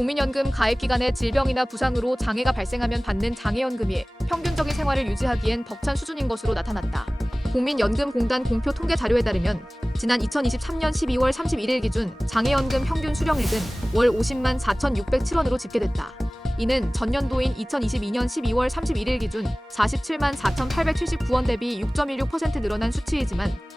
국민연금 가입 기간에 질병이나 부상으로 장애가 발생하면 받는 장애연금이 평균적인 생활을 유지하기엔 벅찬 수준인 것으로 나타났다. 국민연금공단 공표 통계 자료에 따르면 지난 2023년 12월 31일 기준 장애연금 평균 수령액은 월 50만 4,607원으로 집계됐다. 이는 전년도인 2022년 12월 31일 기준 47만 4,879원 대비 6.16% 늘어난 수치이지만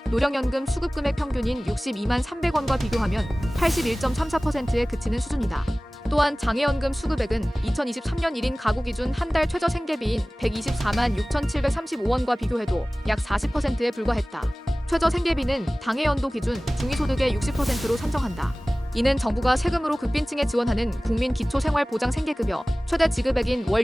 노령연금 수급금액 평균인 62만 300원과 비교하면 81.34%에 그치는 수준이다. 또한 장애연금 수급액은 2023년 1인 가구 기준 한 달 최저 생계비인 124만 6,735원과 비교해도 약 40%에 불과했다. 최저 생계비는 당해 연도 기준 중위소득의 60%로 산정한다. 이는 정부가 세금으로 극빈층에 지원하는 국민 기초생활보장 생계급여 최대 지급액인 월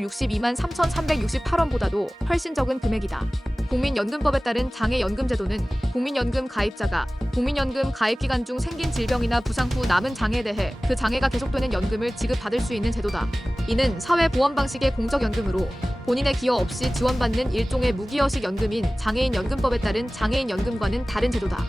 62만 3,368원보다도 훨씬 적은 금액이다. 국민연금법에 따른 장애연금 제도는 국민연금 가입자가 국민연금 가입 기간 중 생긴 질병이나 부상 후 남은 장애에 대해 그 장애가 계속되는 연금을 지급받을 수 있는 제도다. 이는 사회보험 방식의 공적연금으로 본인의 기여 없이 지원받는 일종의 무기여식 연금인 장애인 연금법에 따른 장애인 연금과는 다른 제도다.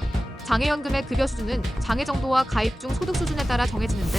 장애연금의 급여 수준은 장애 정도와 가입 중 소득 수준에 따라 정해지는데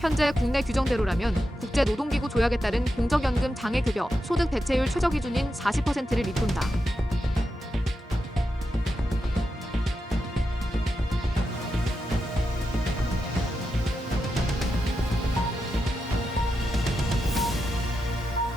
현재 국내 규정대로라면 국제노동기구 조약에 따른 공적연금 장애급여 소득 대체율 최저 기준인 40%를 밑돈다.